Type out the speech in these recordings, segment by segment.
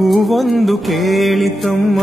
ಹೂವೊಂದು ಕೇಳಿತಮ್ಮ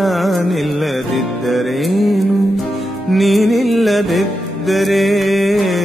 ನಾನಿಲ್ಲದಿದ್ದರೇನು? ನೀನಿಲ್ಲದಿದ್ದರೆ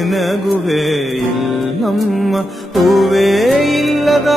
ನಗುವೇ ಇಲ್ಲಮ್ಮ, ಹೂವೇ ಇಲ್ಲದ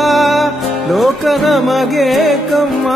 ಲೋಕ ನಮಗೆ ಕಮ್ಮ.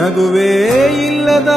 ನಗುವೇ ಇಲ್ಲದ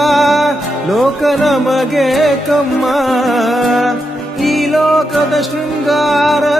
ಲೋಕ ನಮಗೆ ಕಮ್ಮ. ಈ ಲೋಕದ ಶೃಂಗಾರವೇ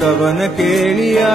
ಕವನ ಕೇಳಿಯ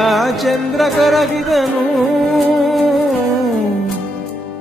ಚಂದ್ರ ಕರಗಿದನು.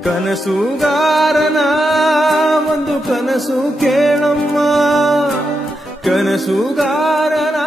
ಕನಸುಗಾರನ ಒಂದು ಕನಸು ಕೇಳಮ್ಮ. ಕನಸುಗಾರನ